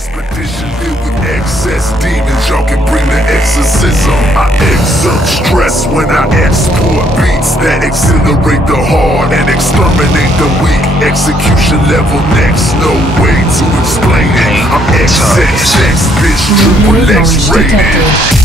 expedition filled with excess demons. Y'all can bring the exorcism. I exert stress when I export beats that exhilarate the hard and exterminate the weak. Execution level next, no way to explain it. I'm XXX, bitch, triple X rated.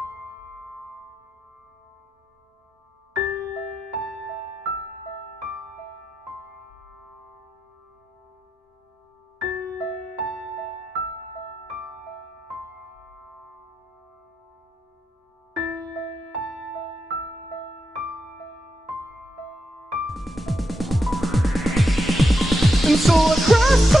So across